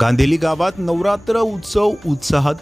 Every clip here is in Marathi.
गांधेली गावात नवरात्र उत्सव उत्साहात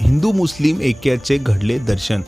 हिंदू मुस्लिम ऐक्याचे घडले दर्शन.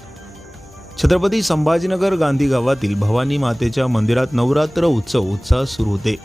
छत्रपती संभाजीनगर गांधी गावातील भवानी मातेच्या मंदिरात नवरात्र उत्सव उत्साह सुरू होते.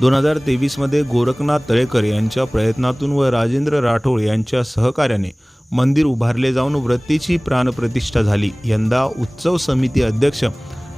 दोन हजार तेवीसमध्ये गोरखनाथ तळेकर यांच्या प्रयत्नातून व राजेंद्र राठोड यांच्या सहकार्याने मंदिर उभारले जाऊन व्रतीची प्राणप्रतिष्ठा झाली. यंदा उत्सव समिती अध्यक्ष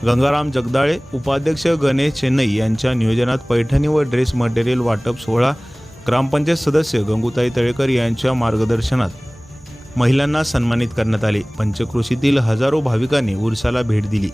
गंगाराम जगदाळे उपाध्यक्ष गणेश चेन्नई यांच्या नियोजनात पैठणी व ड्रेस मटेरियल वाटप सोहळा ग्रामपंचायत सदस्य गंगूताई तळेकर यांच्या मार्गदर्शनात महिलांना सन्मानित करण्यात आले. पंचक्रोशीतील हजारो भाविकांनी उरसाला भेट दिली.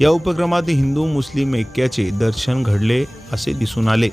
या उपक्रमात हिंदू मुस्लिम ऐक्याचे दर्शन घडले असे दिसून आले.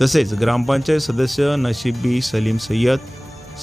तसेच ग्रामपंचायत सदस्य नशीबी सलीम सय्यद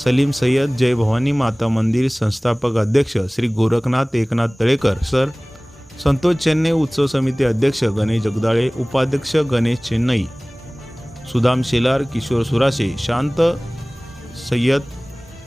सलीम सय्यद जय भवानी माता मंदिर संस्थापक अध्यक्ष श्री गोरखनाथ एकनाथ तळेकर सर संतोष चेन्नई उत्सव समिती अध्यक्ष गणेश जगदाळे उपाध्यक्ष गणेश चेन्नई सुदाम शेलार किशोर सुराशे शांत सय्यद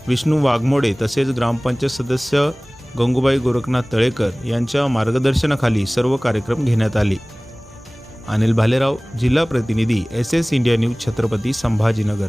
विष्णू वाघमोडे तसेच ग्रामपंचायत सदस्य गंगूबाई गोरखनाथ तळेकर यांच्या मार्गदर्शनाखाली सर्व कार्यक्रम घेण्यात आले. अनिल भालेराव जिल्हा प्रतिनिधी S S India news Chhatrapati Sambhajinagar.